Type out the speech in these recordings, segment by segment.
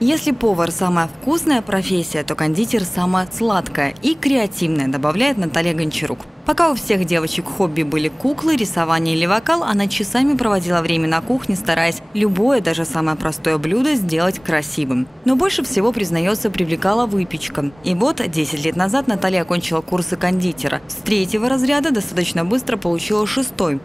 Если повар – самая вкусная профессия, то кондитер – самая сладкая и креативная, добавляет Наталья Гончарук. Пока у всех девочек хобби были куклы, рисование или вокал, она часами проводила время на кухне, стараясь любое, даже самое простое блюдо сделать красивым. Но больше всего, признается, привлекала выпечка. И вот 10 лет назад Наталья окончила курсы кондитера. С третьего разряда достаточно быстро получила шестой.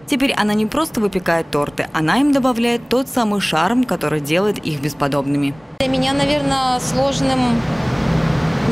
Теперь она не просто выпекает торты, она им добавляет тот самый шарм, который делает их бесподобными. Для меня, наверное, сложным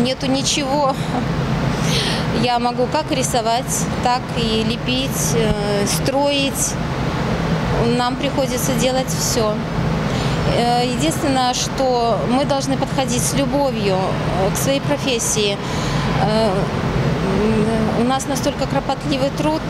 нету ничего. Я могу как рисовать, так и лепить, э, строить. Нам приходится делать все. Э, единственное, что мы должны подходить с любовью э, к своей профессии. У нас настолько кропотливый труд,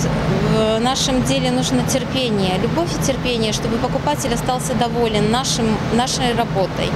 в нашем деле нужно терпение, любовь и терпение, чтобы покупатель остался доволен нашим, нашей работой.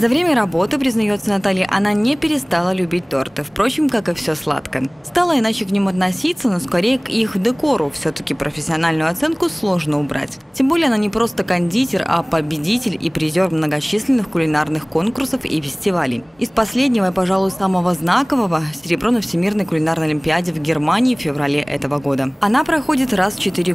За время работы, признается Наталья, она не перестала любить торты, впрочем, как и все сладкое. Стала иначе к ним относиться, но скорее к их декору. Все-таки профессиональную оценку сложно убрать. Тем более она не просто кондитер, а победитель и призер многочисленных кулинарных конкурсов и фестивалей. Из последнего и, пожалуй, самого знакового – серебро на Всемирной кулинарной олимпиаде в Германии в феврале этого года. Она проходит раз в четыре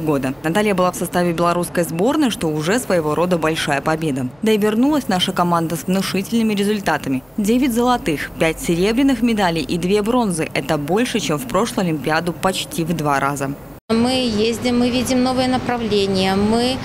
года. Наталья была в составе белорусской сборной, что уже своего рода большая победа. Да и вернулась наша команда с внушением внушительными результатами. 9 золотых, 5 серебряных медалей и 2 бронзы – это больше, чем в прошлую Олимпиаду почти в два раза. Мы ездим, мы видим новые направления, мы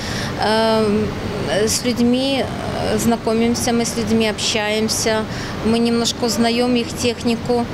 э, с людьми э, знакомимся, мы с людьми общаемся, мы немножко узнаем их технику,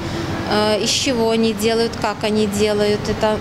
э, из чего они делают, как они делают. Это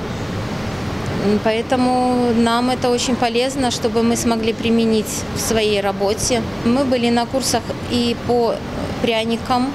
Поэтому нам это очень полезно, чтобы мы смогли применить в своей работе. Мы были на курсах и по пряникам,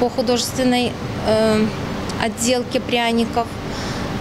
по художественной э, отделке пряников.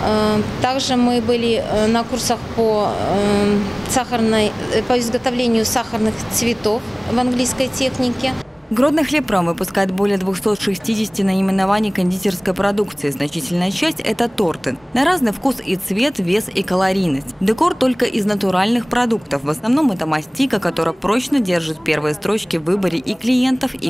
Э, также мы были э, на курсах по, э, сахарной, по изготовлению сахарных цветов в английской технике. Гродный хлебпром выпускает более 260 наименований кондитерской продукции. Значительная часть – это торты. На разный вкус и цвет, вес и калорийность. Декор только из натуральных продуктов. В основном это мастика, которая прочно держит первые строчки в выборе и клиентов, и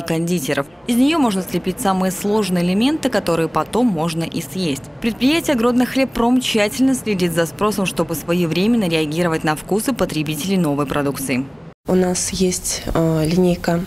кондитеров. Из нее можно слепить самые сложные элементы, которые потом можно и съесть. Предприятие Гродный хлебпром тщательно следит за спросом, чтобы своевременно реагировать на вкусы потребителей новой продукции. У нас есть э, линейка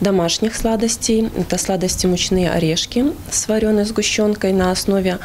домашних сладостей. Это сладости мучные орешки с вареной сгущенкой на основе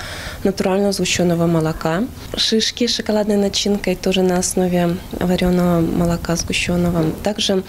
натурального сгущенного молока. Шишки с шоколадной начинкой тоже на основе вареного молока сгущенного. Также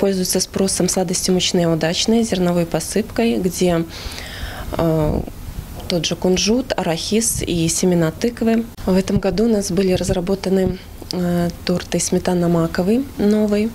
пользуются спросом сладости мучные удачные зерновой посыпкой, где э, тот же кунжут, арахис и семена тыквы. В этом году у нас были разработаны торты сметано-маковый новый,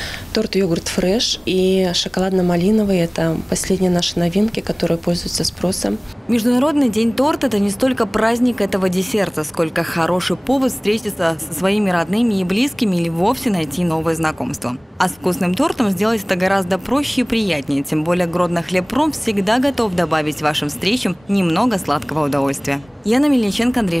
торт йогурт фреш и шоколадно-малиновый. Это последние наши новинки, которые пользуются спросом. Международный день торта – это не столько праздник этого десерта, сколько хороший повод встретиться со своими родными и близкими или вовсе найти новое знакомство. А с вкусным тортом сделать это гораздо проще и приятнее, тем более Гродно Хлебпром всегда готов добавить вашим встречам немного сладкого удовольствия. Яна Мельниченко, Андрей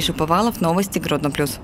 Шиповалов, Новости Гродно Плюс.